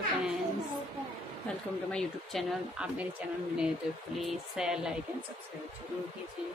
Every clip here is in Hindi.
Hello friends welcome to my YouTube channel आप मेरे चैनल में नए तो please share like and subscribe ज़रूर कीजिए।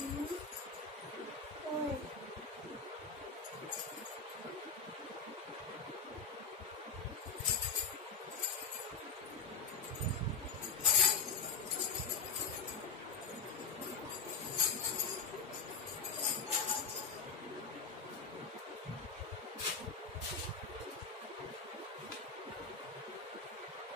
Mm-hmm.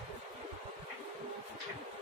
フフフフ。